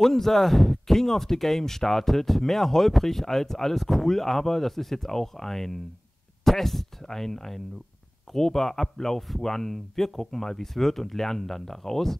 Unser King of the Game startet. Mehr holprig als alles cool, aber das ist jetzt auch ein Test, ein, ein grober Ablauf-Run. Wir gucken mal, wie es wird und lernen dann daraus.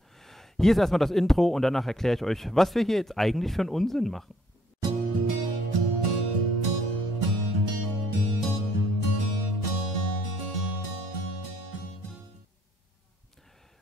Hier ist erstmal das Intro und danach erkläre ich euch, was wir hier jetzt eigentlich für einen Unsinn machen.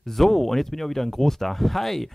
So, und jetzt bin ich auch wieder ein Großstar. Hi!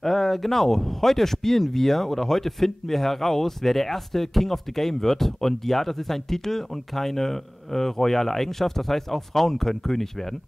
Äh, genau, heute spielen wir oder heute finden wir heraus, wer der erste King of the Game wird. Und ja, das ist ein Titel und keine äh, royale Eigenschaft. Das heißt, auch Frauen können König werden.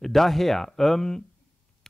Daher ähm,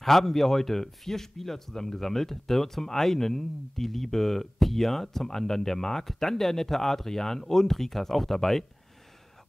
haben wir heute vier Spieler zusammengesammelt. Zum einen die liebe Pia, zum anderen der Marc, dann der nette Adrian und Rika ist auch dabei.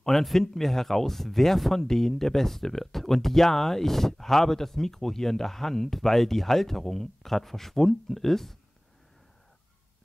Und dann finden wir heraus, wer von denen der Beste wird. Und ja, ich habe das Mikro hier in der Hand, weil die Halterung gerade verschwunden ist.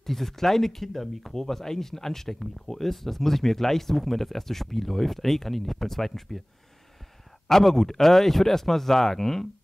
Dieses kleine Kindermikro, was eigentlich ein Ansteckmikro ist, das muss ich mir gleich suchen, wenn das erste Spiel läuft. Nee, kann ich nicht, beim zweiten Spiel. Aber gut, äh, ich würde erstmal sagen,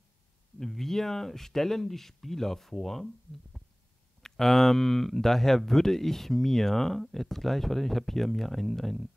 wir stellen die Spieler vor. Ähm, daher würde ich mir jetzt gleich, warte, ich habe hier mir ein, ein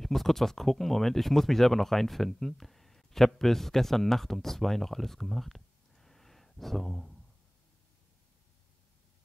ich muss kurz was gucken. Moment, ich muss mich selber noch reinfinden. Ich habe bis gestern Nacht um zwei noch alles gemacht. So.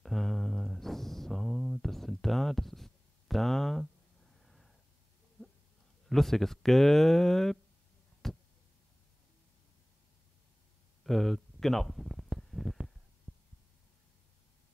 Äh, so, das sind da, das ist da. Lustiges gibt. Äh, genau.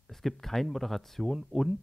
Es gibt keine Moderation und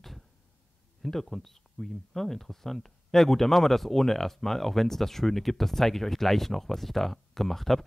Hintergrundscreen. Ah, interessant. Ja gut, dann machen wir das ohne erstmal, auch wenn es das Schöne gibt. Das zeige ich euch gleich noch, was ich da gemacht habe.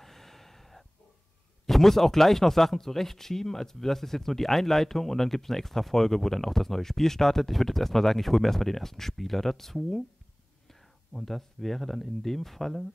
Ich muss auch gleich noch Sachen zurechtschieben. Also das ist jetzt nur die Einleitung und dann gibt es eine extra Folge, wo dann auch das neue Spiel startet. Ich würde jetzt erstmal sagen, ich hole mir erstmal den ersten Spieler dazu. Und das wäre dann in dem Falle.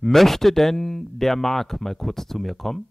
Möchte denn der Marc mal kurz zu mir kommen?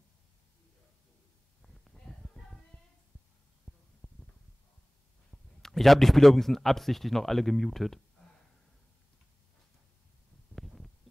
Ich habe die Spieler übrigens absichtlich noch alle gemutet.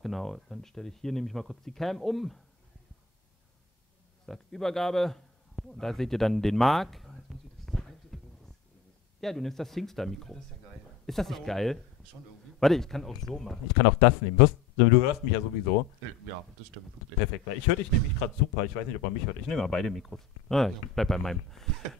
Genau, dann stelle ich hier nämlich mal kurz die Cam um. Sag Übergabe. Und da seht ihr dann den Mark. Ja, du nimmst das Singstar-Mikro. Ist das nicht geil? Warte, ich kann auch so machen. Ich kann auch das nehmen. Du hörst mich ja sowieso. Ja, das stimmt. Perfekt, weil ich höre dich nämlich gerade super. Ich weiß nicht, ob man mich hört. Ich nehme mal beide Mikros. Ah, ich bleib bei meinem.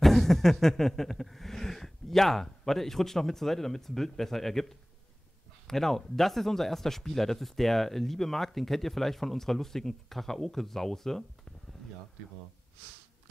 ja, warte, ich rutsche noch mit zur Seite, damit es ein Bild besser ergibt. Genau, das ist unser erster Spieler. Das ist der liebe Marc, den kennt ihr vielleicht von unserer lustigen Karaoke-Sause. Ja, die war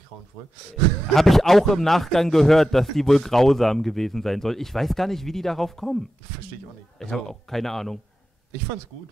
grauenvoll. Äh, Habe ich auch im Nachgang gehört, dass die wohl grausam gewesen sein soll. Ich weiß gar nicht, wie die darauf kommen. Verstehe ich auch nicht. Ich habe also auch keine Ahnung. Ich fand's gut.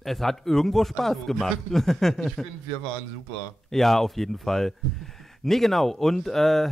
Es hat irgendwo Spaß also, gemacht. ich finde, wir waren super. Ja, auf jeden Fall. Nee, genau. Und äh,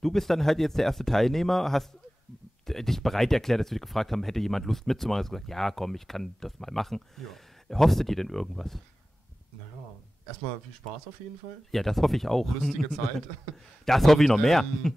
du bist dann halt jetzt der erste Teilnehmer, hast dich bereit erklärt, dass wir gefragt haben, hätte jemand Lust mitzumachen? Hast gesagt, ja, komm, ich kann das mal machen. Ja. Hoffst du dir denn irgendwas? Naja, erstmal viel Spaß auf jeden Fall. Ja, das hoffe ich auch. Lustige Zeit. das hoffe ich noch mehr. Ähm,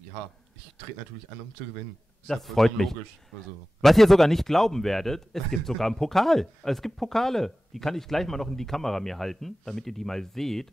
ja, ich trete natürlich an, um zu gewinnen. Das, das freut mich. Also. Was ihr sogar nicht glauben werdet, es gibt sogar einen Pokal. Also es gibt Pokale. Die kann ich gleich mal noch in die Kamera mir halten, damit ihr die mal seht.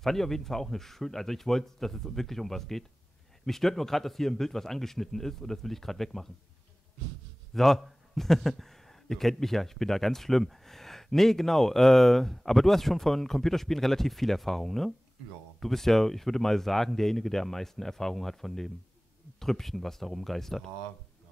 Fand ich auf jeden Fall auch eine schöne. Also ich wollte, dass es wirklich um was geht. Mich stört nur gerade, dass hier im Bild was angeschnitten ist und das will ich gerade wegmachen. So. Ihr kennt mich ja, ich bin da ganz schlimm. Nee, genau. Äh, aber du hast schon von Computerspielen relativ viel Erfahrung, ne? Ja. Du bist ja, ich würde mal sagen, derjenige, der am meisten Erfahrung hat von dem Trüppchen, was darum geistert. Ja, ja.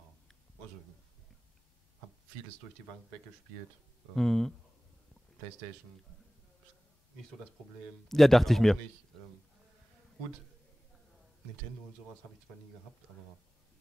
Also, hab vieles durch die Bank weggespielt. Äh, mhm. Playstation nicht so das Problem. Ja, dachte ich mir. Nicht, ähm, gut, Nintendo und sowas habe ich zwar nie gehabt, aber.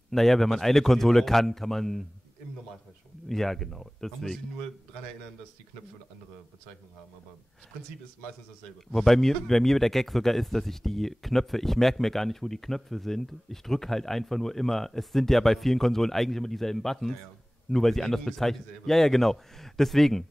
Naja, wenn man eine Konsole kann, kann man. Im Normalfall schon. Ja, genau. Deswegen. Man muss sich nur daran erinnern, dass die Knöpfe eine andere Bezeichnung haben, aber das Prinzip ist meistens dasselbe. Wobei mir, bei mir der Gag sogar ist, dass ich die Knöpfe, ich merke mir gar nicht, wo die Knöpfe sind. Ich drücke halt einfach nur immer, es sind ja bei vielen Konsolen eigentlich immer dieselben Buttons, ja, ja. nur weil sie anders bezeichnen. Ja, ja, genau. Deswegen.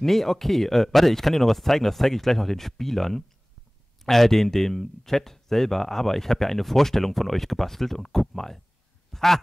Nee, okay. Äh, warte, ich kann dir noch was zeigen, das zeige ich gleich noch den Spielern äh, den, den Chat selber, aber ich habe ja eine Vorstellung von euch gebastelt und guck mal. Ha!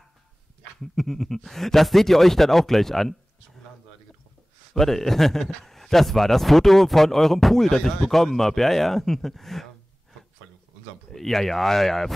das seht ihr euch dann auch gleich an. Schokoladenseite getroffen. Warte. Das war das Foto von eurem Pool, Ja, das ja, ich bekommen habe. Ja, ja. Ja, von unserem Pool. Ja, ja, ja.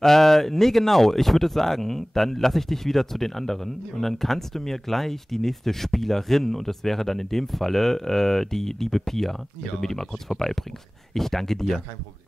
Äh, nee, genau. Ich würde sagen, dann lasse ich dich wieder zu den anderen Jo. und dann kannst du mir gleich die nächste Spielerin, und das wäre dann in dem Falle äh, die liebe Pia, wenn Ja, du mir die mal kurz vorbeibringst. Ich danke Ja, dir. kein Problem.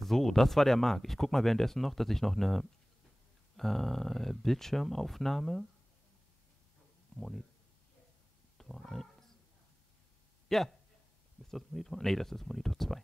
So, das war der Marc. Ich gucke mal währenddessen noch, dass ich noch eine äh, Bildschirmaufnahme. Monitor 1. Ja. Ist das Monitor? Nee, das ist Monitor 2.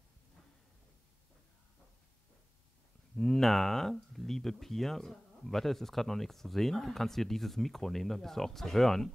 Na, liebe Pia, warte, es ist gerade noch nichts zu sehen. Du kannst dir dieses Mikro nehmen, dann bist du auch zu hören.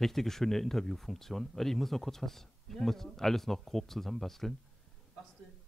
Richtige schöne Interviewfunktion. Warte, ich muss nur kurz was, ich muss alles noch grob zusammenbasteln.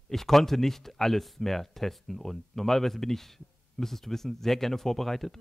Ich konnte nicht alles mehr testen und normalerweise bin ich, müsstest du wissen, sehr gerne vorbereitet.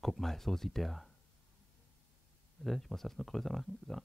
Guck mal, so sieht der. Warte, Ich muss das nur größer machen. So.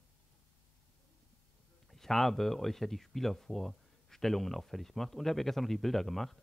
Ich habe euch ja die Spielervorstellungen auch fertig gemacht und habe ja gestern noch die Bilder gemacht.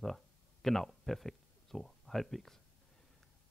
So, genau, perfekt. So, halbwegs.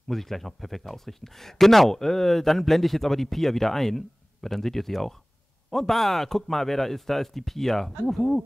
Muss ich gleich noch perfekt ausrichten. Genau, äh, dann blende ich jetzt aber die Pia wieder ein, weil dann seht ihr sie auch. Und bah, guck mal, wer da ist. Da ist die Pia. Huhu.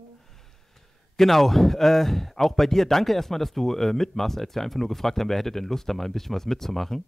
Genau, äh, auch bei dir. Danke erstmal, dass du äh, mitmachst, als wir einfach nur gefragt haben, wer hätte denn Lust, da mal ein bisschen was mitzumachen.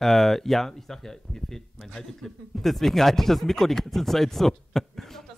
Äh, ja, ich sag ja, mir fehlt mein Halteclip. Deswegen halte ich das Mikro die ganze Zeit so. Noch das andere große.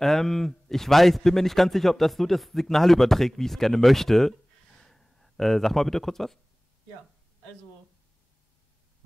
Ähm, ich weiß, bin mir nicht ganz sicher, ob das so das Signal überträgt, wie ich es gerne möchte. Äh, sag mal bitte kurz was. Ja, also.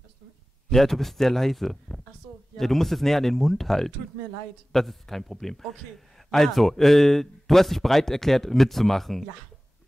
Hörst du mich? Ja, du bist sehr leise. Ach so, Ja. ja. du musst es näher an den Mund halten. Tut mir leid. Das ist kein Problem. Okay. Also, äh, du hast dich bereit erklärt, mitzumachen. Ja.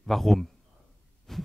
Warum?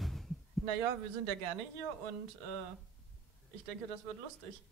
Naja, wir sind ja gerne hier und äh, ich denke, das wird lustig.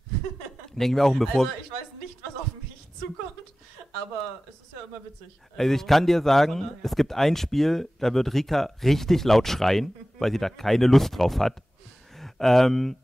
Denken wir auch, bevor. also ich weiß nicht, aber es ist ja immer witzig. Also ich kann dir sagen, daher. es gibt ein Spiel, da wird Rika richtig laut schreien, weil sie da keine Lust drauf hat. Ähm,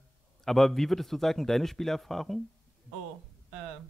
aber wie würdest du sagen, deine Spielerfahrung? Oh, ähm,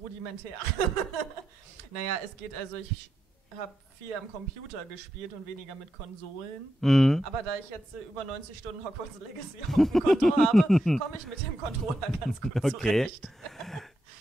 rudimentär. naja, es geht also, ich habe viel am Computer gespielt und weniger mit Konsolen. Mhm. Aber da ich jetzt äh, über 90 Stunden Hogwarts Legacy auf dem Konto habe, komme ich mit dem Controller ganz gut Okay. zurecht.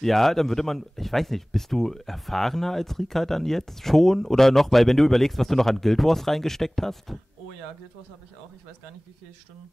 Ja, dann würde man, ich weiß nicht, bist du erfahrener als Rika dann jetzt schon? Oder noch, weil wenn du überlegst, was du noch an Guild Wars reingesteckt hast? Oh ja, Guild Wars habe ich auch. Ich weiß gar nicht, wie viele Stunden.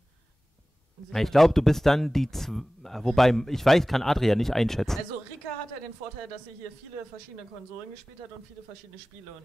Ja, Ich glaube, du bist dann die, zw- wobei, ich weiß, kann Adria nicht einschätzen. Also Rika hat ja den Vorteil, dass sie hier viele verschiedene Konsolen gespielt hat und viele verschiedene Spiele. Und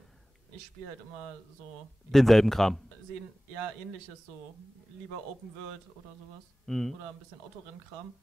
ich spiele halt immer so Denselben Kram. sehen ja ähnliches, so lieber Open World oder sowas. Mhm. Oder ein bisschen Autorrennkram.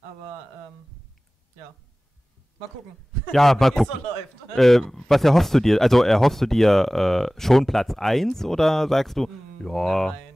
Aber ähm, ja. Mal gucken. Ja, mal gucken. so. Äh, was erhoffst du dir? Also erhoffst du dir äh, schon Platz 1 oder sagst du, Mm, ja. Nein.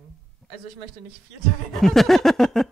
Also ich möchte nicht Vierte werden.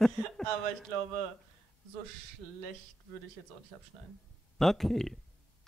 aber ich glaube, so schlecht würde ich jetzt auch nicht abschneiden. okay.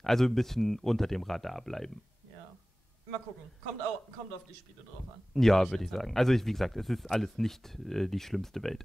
Also ein bisschen unter dem Radar bleiben. Ja. Mal gucken. Kommt, au kommt auf die Spiele drauf an. Ja, würde ich sagen. Also ich, wie gesagt, es ist alles nicht äh, die schlimmste Welt.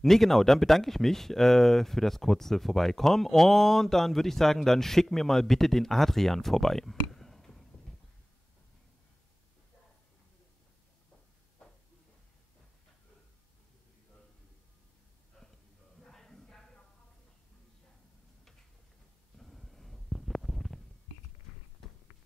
Nee, genau, dann bedanke ich mich äh, für das kurze Vorbeikommen und dann würde ich sagen, dann schick mir mal bitte den Adrian vorbei.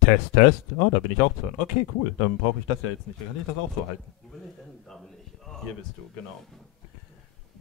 Test, Test. Oh, da bin ich auch zu hören. Okay, cool. Dann brauche ich das ja jetzt nicht. Dann kann ich das auch so halten. Wo bin ich denn? Da bin ich. Ah. Hier bist du, genau.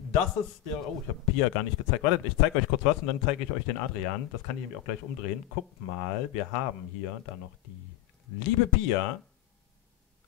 Das ist der. Oh, ich habe Pia gar nicht gezeigt. Warte, ich zeige euch kurz was und dann zeige ich euch den Adrian. Das kann ich nämlich auch gleich umdrehen. Guckt mal, wir haben hier dann noch die liebe Pia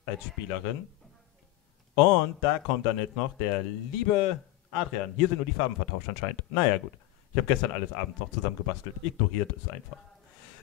als Spielerin. Und da kommt dann jetzt noch der liebe Adrian. Hier sind nur die Farben vertauscht anscheinend. Naja, gut. Ich habe gestern alles abends noch zusammen gebastelt. Ignoriert es einfach.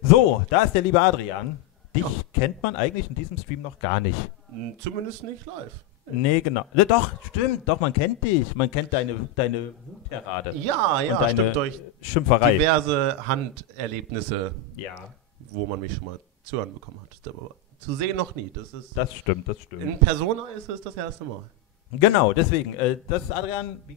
So, da ist der liebe Adrian. Dich kennt man eigentlich in diesem Stream noch gar nicht. Hm, Zumindest nicht live. Nee, genau. Ja, doch, stimmt, doch, man kennt dich. Man kennt deine, deine Wutterade. Ja, ja, Und deine stimmt durch Schimpferei. diverse Handerlebnisse, Ja, wo man mich schon mal zu hören bekommen hat. Aber zu sehen noch nie. Das ist das stimmt, das stimmt. in Persona ist es das erste Mal. Genau, deswegen. Äh, das ist Adrian, wie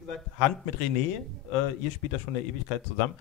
gesagt, Hand mit René. Äh, ihr spielt da schon eine Ewigkeit zusammen.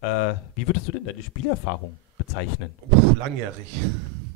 Äh, wie würdest du denn deine Spielerfahrung bezeichnen? Puh, langjährig.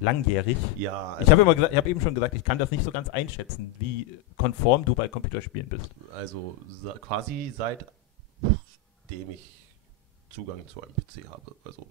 Langjährig? Ja, Ich habe immer gesagt, ich habe eben schon gesagt, ich kann das nicht so ganz einschätzen, wie konform du bei Computerspielen bist. also quasi seit seitdem ich Zugang zu einem PC habe. Also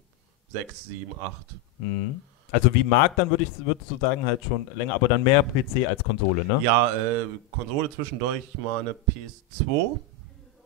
6, 7, 8. Mhm. Also wie Markt, dann würde ich würdest du sagen, halt schon länger, aber dann mehr PC als Konsole, ne? Ja, äh, Konsole zwischendurch mal eine PS2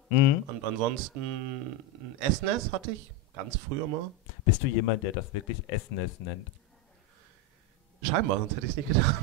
Mhm. und ansonsten ein SNES hatte ich ganz früher mal. Bist du jemand, der das wirklich SNES nennt? Scheinbar, sonst hätte ich es nicht getan.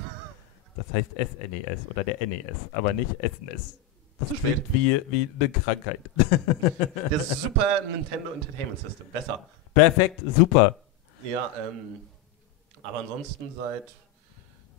Das heißt SNES oder der NES, aber nicht SNES. Das Zu spät. klingt wie, wie eine Krankheit. Das Super Nintendo Entertainment System, besser. Perfekt, super. Ja, ähm, aber ansonsten seit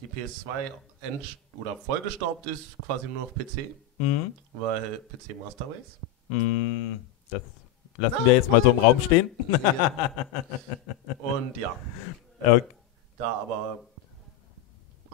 die PS2 end oder vollgestaubt ist, quasi nur noch PC, Mhm. weil PC Master Race. Mm, Das lassen wir jetzt mal so im Raum stehen. Ja. Und ja, Okay. da aber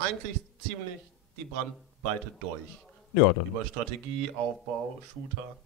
eigentlich ziemlich die Brandweite durch. Ja, dann. Über Strategie, Aufbau, Shooter.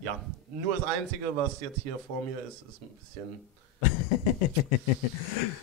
Ja, nur das Einzige, was jetzt hier vor mir ist, ist ein bisschen.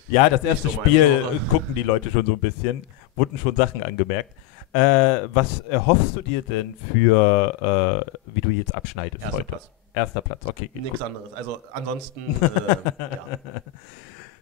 Ja, das erste so Spiel äh, gucken die Leute schon so ein bisschen, wurden schon Sachen angemerkt. Äh, was erhoffst du dir denn für, äh, wie du jetzt abschneidest Erster heute? Platz. Erster Platz, okay. Nichts anderes. Also ansonsten, äh, ja.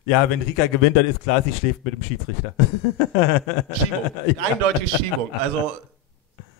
Ja, wenn Rika gewinnt, dann ist klar, sie schläft mit dem Schiedsrichter. Schiebung. Eindeutig Schiebung. Also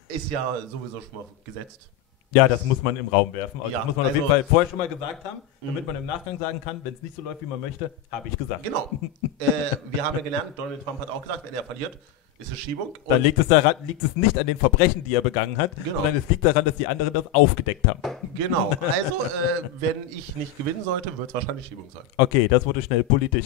ist ja sowieso schon mal gesetzt. Ja, das muss man im Raum werfen. Also Ja, das muss man auf jeden also- Fall vorher schon mal gesagt haben, damit Mhm. man im Nachgang sagen kann, wenn es nicht so läuft, wie man möchte, habe ich gesagt. Genau. äh, wir haben ja gelernt, Donald Trump hat auch gesagt, wenn er verliert, ist es Schiebung. Dann liegt es, daran, liegt es nicht an den Verbrechen, die er begangen hat, Genau. sondern es liegt daran, dass die anderen das aufgedeckt haben. Genau. Also, äh, wenn ich nicht gewinnen sollte, wird es wahrscheinlich Schiebung sein. Okay, das wurde schnell politisch.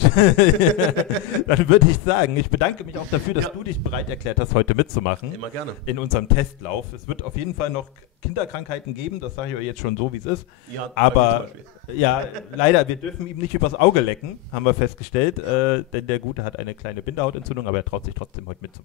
Dann würde ich sagen, ich bedanke mich auch dafür, dass Ja. du dich bereit erklärt hast, heute mitzumachen Immer gerne. in unserem Testlauf. Es wird auf jeden Fall noch Kinderkrankheiten geben, das sage ich euch jetzt schon so, wie es ist. Ja, Aber ja, leider, wir dürfen ihm nicht übers Auge lecken, haben wir festgestellt, äh, denn der Gute hat eine kleine Bindehautentzündung, aber er traut sich trotzdem heute mitzumachen.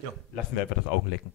Ja, Lassen wir einfach das Augenlecken.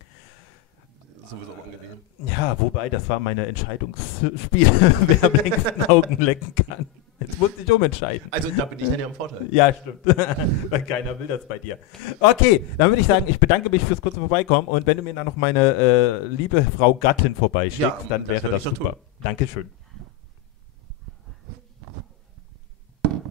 sowieso unangenehm. Ja, wobei, das war meine Entscheidungsspiel, wer am längsten Augen lecken kann. Jetzt musste ich umentscheiden. Also, da bin ich dann ja im Vorteil. Ja, stimmt. Weil keiner will das bei dir. Okay, dann würde ich sagen, ich bedanke mich fürs kurze Vorbeikommen und wenn du mir dann noch meine äh, liebe Frau Gattin vorbeischickst, Ja, dann das wäre das doch super. tun. Dankeschön.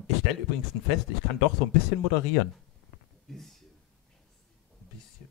Ich stelle übrigens fest, ich kann doch so ein bisschen moderieren. Bisschen. Bisschen.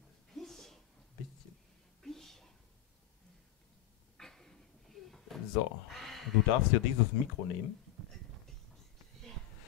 So, du darfst hier dieses Mikro nehmen.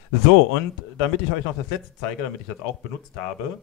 So, und damit ich euch noch das letzte zeige, damit ich das auch benutzt habe,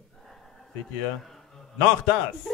seht ihr noch das.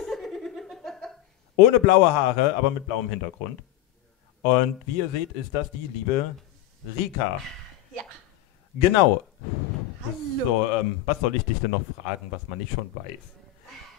Ohne blaue Haare, aber mit blauem Hintergrund. Und wie ihr seht, ist das die liebe Rika. Ja. Genau. Hallo. So, ähm, was soll ich dich denn noch fragen, was man nicht schon weiß?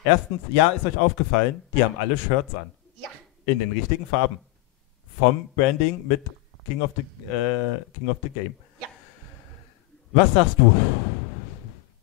Erstens, ja, ist euch aufgefallen, die haben alle Shirts an. Ja. In den richtigen Farben. Vom Branding mit King of the, äh, King of the Game. Ja. Was sagst du?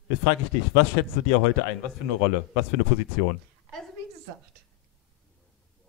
Jetzt frage ich dich, was schätzt du dir heute ein? Was für eine Rolle? Was für eine Position? Also wie gesagt,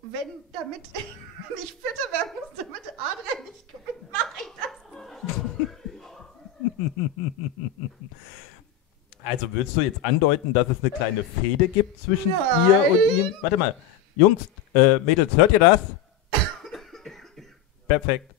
wenn damit ich fitter werden muss, damit Adrian nicht gewinnt, mache ich das. Also willst du jetzt andeuten, dass es eine kleine Fehde gibt zwischen Nein. ihr und ihm? Warte mal, Jungs, äh, Mädels, hört ihr das? Perfekt.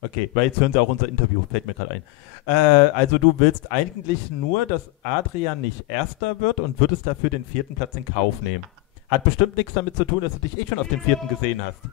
Okay, weil jetzt hören sie auch unser Interview, fällt mir gerade ein. Äh, also du willst eigentlich nur, dass Adrian nicht Erster wird und würdest dafür den vierten Platz in Kauf nehmen. Hat bestimmt nichts damit zu tun, dass du dich eh schon auf dem vierten gesehen hast.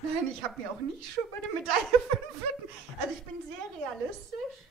Nein, ich habe mir auch nicht schon meine Medaille für den vierten. Also ich bin sehr realistisch.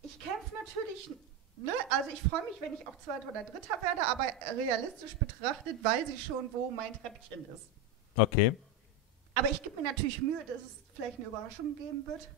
Ich kämpfe natürlich, ne? Also ich freue mich, wenn ich auch Zweiter oder Dritter werde, aber realistisch betrachtet weiß ich schon, wo mein Treppchen ist. Okay. Aber ich gebe mir natürlich Mühe, dass es vielleicht eine Überraschung geben wird.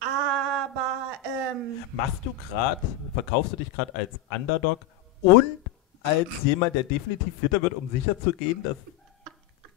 Aber ähm, Machst du gerade, verkaufst du dich gerade als Underdog und als jemand, der definitiv Vierter wird, um sicher zu gehen, dass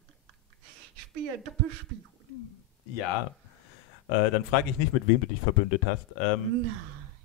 ich spiele Doppelspion. Ja. Äh, dann frage ich nicht, mit wem du dich verbündet hast. Ähm, Nein.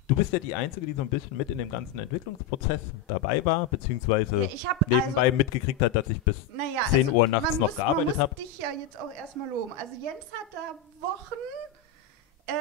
Du bist ja die Einzige, die so ein bisschen mit in dem ganzen Entwicklungsprozess dabei war, beziehungsweise Ja, ich nebenbei also- mitgekriegt hat, dass ich bis Naja, 10 also Uhr nachts noch muss, gearbeitet Man habe. muss dich ja jetzt auch erstmal loben. Also Jens hat da Wochen äh,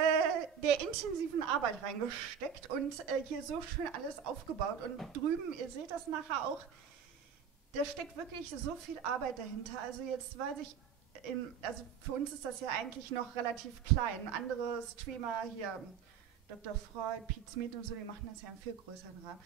der intensiven Arbeit reingesteckt und äh, hier so schön alles aufgebaut. Und drüben, ihr seht das nachher auch, da steckt wirklich so viel Arbeit dahinter. Also jetzt weiß ich in, also für uns ist das ja eigentlich noch relativ klein. Andere Streamer hier, Dr. Freud, Pete Smith und so, die machen das ja im viel größeren Rahmen.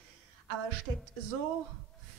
Aber es steckt so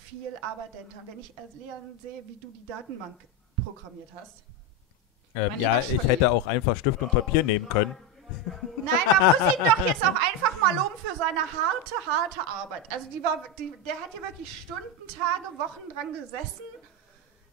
viel Arbeit dahinter. Und wenn ich als Leon sehe, wie du die Datenbank programmiert hast. Ähm, ja, ich hätte auch einfach Stift und Papier nehmen können. Nein, man muss ihn doch jetzt auch einfach mal loben für seine harte, harte Arbeit. Also die war, die, der hat hier wirklich Stunden, Tage, Wochen dran gesessen.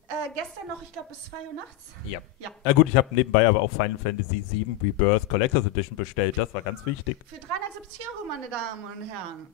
Äh, gestern noch, ich glaube, bis 2 Uhr nachts. Ja. Ja. Na gut, ich habe nebenbei aber auch Final Fantasy VII Rebirth Collectors Edition bestellt. Das war ganz wichtig. Für 370 Euro, meine Damen und Herren,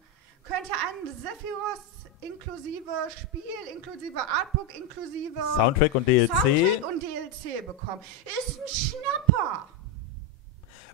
könnt ihr einen Sephiroth inklusive Spiel, inklusive Artbook, inklusive Soundtrack und DLC. Soundtrack und DLC bekommen. Ist ein Schnapper.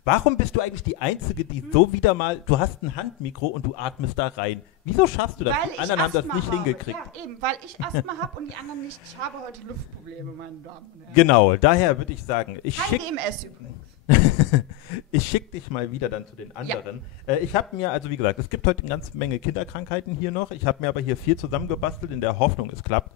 Warum bist du eigentlich die Einzige, die so wieder mal, du hast ein Handmikro und du atmest da rein. Wieso schaffst du das? Weil die anderen haben das nicht habe. hingekriegt. Ja, eben, weil ich Asthma habe und die anderen nicht. Ich habe heute Luftprobleme, meine Damen und Herren. Genau, daher würde ich sagen, ich Kein schick, DMS übrigens. ich schick dich mal wieder dann zu den anderen. Äh, ich habe mir, also wie gesagt, es gibt heute eine ganze Menge Kinderkrankheiten hier noch. Ich habe mir aber hier vier zusammengebastelt in der Hoffnung, es klappt.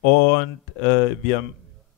Und äh, wir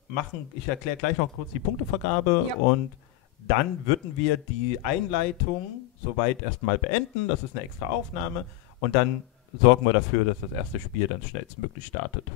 machen, ich erkläre gleich noch kurz die Punktevergabe Ja. und dann würden wir die Einleitung soweit erstmal beenden. Das ist eine extra Aufnahme. Und dann sorgen wir dafür, dass das erste Spiel dann schnellstmöglich startet.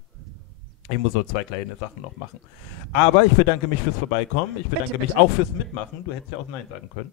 Ich muss nur zwei kleine Sachen noch machen. Aber ich bedanke mich fürs Vorbeikommen. Ich bedanke mich bitte. auch fürs Mitmachen. Du hättest ja auch Nein sagen können.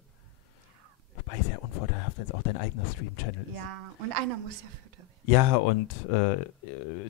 Wobei sehr unvorteilhaft, wenn es auch dein eigener Stream-Channel ist. Ja, und einer muss ja füttern. Ja, und äh,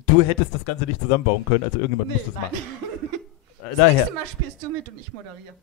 du hättest das Ganze nicht zusammenbauen können, also irgendjemand Nee, muss das nein. machen. Äh, Das daher, nächste Mal spielst du mit und ich moderiere.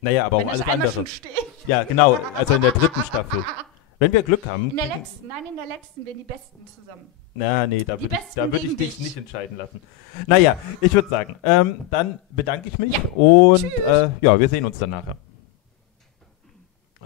naja, aber Wenn auch alles andere. schon steht. Ja, genau, also in der dritten Staffel. Wenn wir Glück haben. In der letzten, nein, in der letzten, wir die Besten zusammen. Na, nee, da würde ich, da würd ich dich dich. nicht entscheiden lassen. Naja, ich würde sagen, ähm, dann bedanke ich mich und äh, ja, wir sehen uns dann nachher.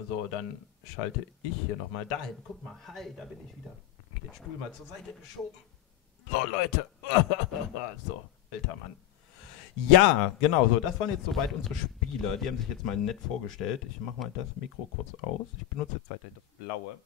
So, dann schalte ich hier nochmal dahin. Guck mal, hi, da bin ich wieder. Den Stuhl mal zur Seite geschoben. So, Leute. so, alter Mann. Ja, genau so. Das waren jetzt soweit unsere Spieler. Die haben sich jetzt mal nett vorgestellt. Ich mache mal das Mikro kurz aus. Ich benutze jetzt weiterhin das blaue.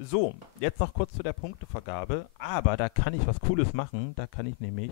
So, jetzt noch kurz zu der Punktevergabe. Aber da kann ich was Cooles machen. Da kann ich nämlich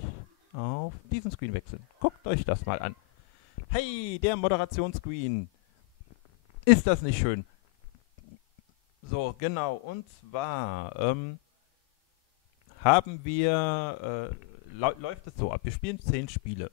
auf diesen Screen wechseln. Guckt euch das mal an. Hey, der Moderationsscreen. Ist das nicht schön? So, genau. Und zwar ähm, haben wir, äh, läuft es so ab. Wir spielen zehn Spiele.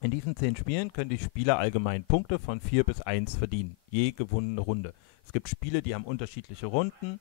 In diesen zehn Spielen können die Spieler allgemein Punkte von 4 bis 1 verdienen. Je gewonnene Runde. Es gibt Spiele, die haben unterschiedliche Runden.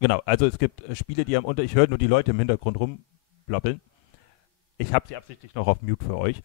Genau, also es gibt äh, Spiele, die haben unter. Ich höre nur die Leute im Hintergrund rumblabbeln. Ich habe sie absichtlich noch auf Mute für euch.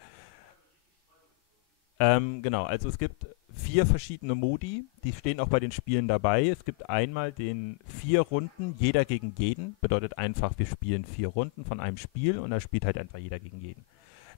Ähm, genau, also es gibt vier verschiedene Modi, die stehen auch bei den Spielen dabei. Es gibt einmal den vier Runden, jeder gegen jeden. Bedeutet einfach, wir spielen vier Runden von einem Spiel und da spielt halt einfach jeder gegen jeden.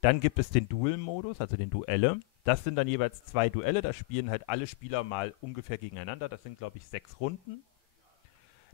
Dann gibt es den Duel-Modus, also den Duelle. Das sind dann jeweils zwei Duelle, da spielen halt alle Spieler mal ungefähr gegeneinander. Das sind, glaube ich, sechs Runden.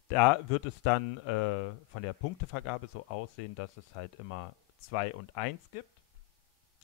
Da wird es dann äh, von der Punktevergabe so aussehen, dass es halt immer 2 und 1 gibt.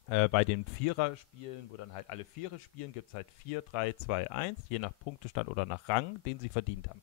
Äh, bei den Vierer-Spielen, wo dann halt alle Viere spielen, gibt es halt 4, 3, 2, 1, je nach Punktestand oder nach Rang, den sie verdient haben.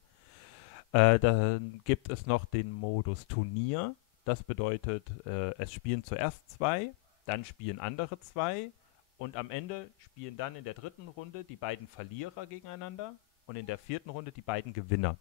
Äh, dann gibt es noch den Modus Turnier. Das bedeutet, äh, es spielen zuerst zwei, dann spielen andere zwei und am Ende spielen dann in der dritten Runde die beiden Verlierer gegeneinander und in der vierten Runde die beiden Gewinner.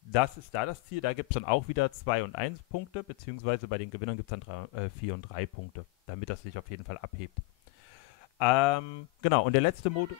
Das ist da das Ziel. Da gibt es dann auch wieder 2 und 1 Punkte, beziehungsweise bei den Gewinnern gibt es dann 4 und 3 Punkte, damit das sich auf jeden Fall abhebt. Ähm, genau, und der letzte Modus.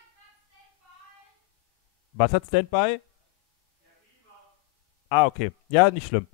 Was hat Standby? Ah, okay. Ja, nicht schlimm.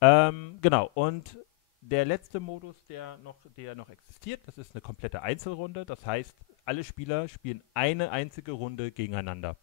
Ähm, genau, und der letzte Modus, der noch, der noch existiert, das ist eine komplette Einzelrunde. Das heißt, alle Spieler spielen eine einzige Runde gegeneinander.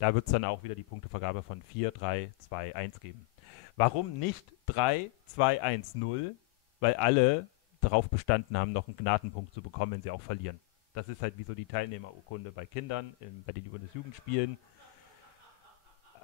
Da wird es dann auch wieder die Punktevergabe von 4, 3, 2, 1 geben. Warum nicht 3, 2, 1, 0? Weil alle darauf bestanden haben, noch einen Gnadenpunkt zu bekommen, wenn sie auch verlieren. Das ist halt wie so die Teilnehmerurkunde bei Kindern, in, bei den Bundesjugendspielen.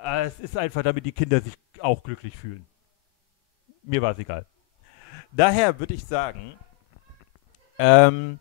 Äh, es ist einfach, damit die Kinder sich auch glücklich fühlen. Mir war es egal. Daher würde ich sagen, ähm,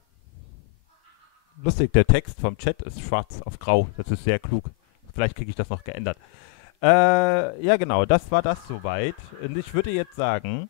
lustig, der Text vom Chat ist schwarz auf grau. Das ist sehr klug. Vielleicht kriege ich das noch geändert. Äh, ja, genau, das war das soweit. Und ich würde jetzt sagen,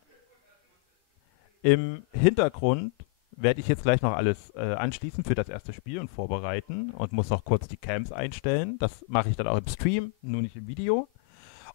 Im Hintergrund werde ich jetzt gleich noch alles äh, anschließen für das erste Spiel und vorbereiten und muss noch kurz die Cams einstellen. Das mache ich dann auch im Stream, nur nicht im Video.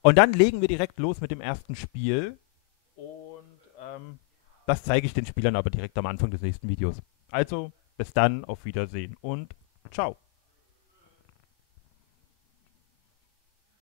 Und dann legen wir direkt los mit dem ersten Spiel. Und ähm, das zeige ich den Spielern aber direkt am Anfang des nächsten Videos. Also, bis dann, auf Wiedersehen und ciao.